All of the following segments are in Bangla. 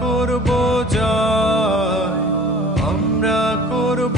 করব জয় আমরা করব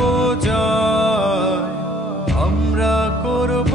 আমরা করব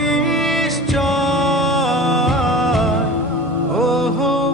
নিশ্চয়।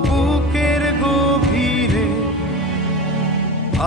বুকের গভীরে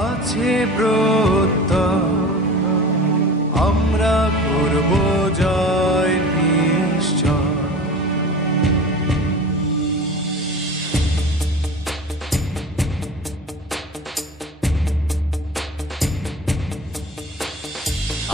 আছে প্রত্যয় আমরা করব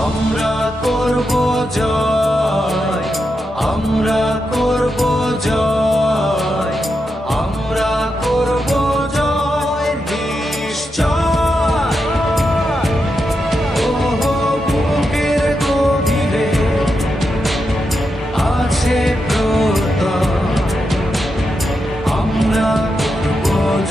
আমরা করব জয়।